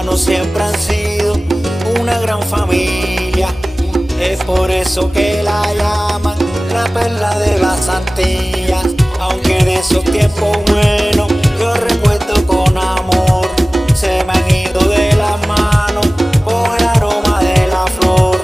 hermanos siempre han sido una gran familia. Es por eso que la llaman la perla de las Antillas. Aunque de esos tiempos buenos yo recuerdo con amor, se me han ido de las manos con el aroma de la flor.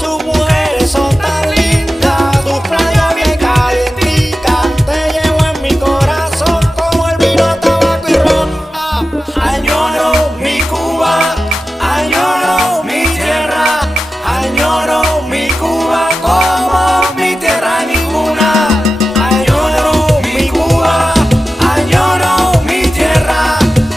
Sus mujeres son tan lindas, sus playas bien calentitas. Te llevo en mi corazón como el vino, tabaco y ron. Ah, añoro.